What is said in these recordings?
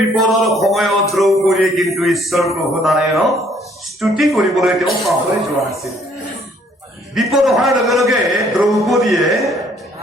বিপদৰ সময়ত দ্ৰৌপদীয়ে কিন্তু ঈশ্বৰ প্ৰভুনাৰায়ণক স্তুতি কৰিবলৈ তেওঁ পাহৰি যোৱা নাছিল। বিপদ অহাৰ লগে লগে দ্ৰৌপদীয়ে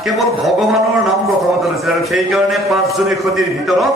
কেৱল ভগৱানৰ নাম প্ৰথমতে লৈছিল আৰু সেইকাৰণে পাঁচজনী সতীৰ ভিতৰত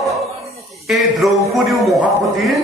এই দ্ৰৌপদীও মহাসতীৰ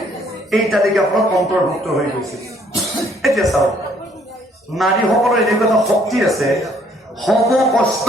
এই তালিকাখনত অন্তৰ্ভুক্ত হৈ গৈছিল এতিয়া চাওক, নাৰীসকলৰ এনেকুৱা এটা শক্তি আছে, হব কষ্ট,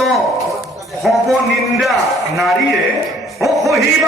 হব নিন্দা, নাৰীয়ে অসহিব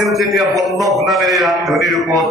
ভীম আছিল তেতিয়া বন্ধ শুনামেৰে ৰান্ধনিৰ উপর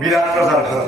বিরাট প্রচার করে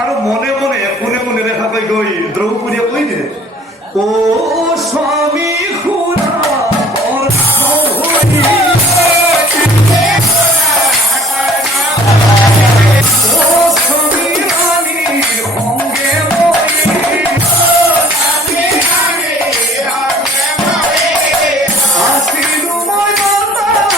আর মনে মনে, কোনে মনে দেখা পাই গৈ, দ্ৰৌপদীয়ে কৈ দিয়ে অ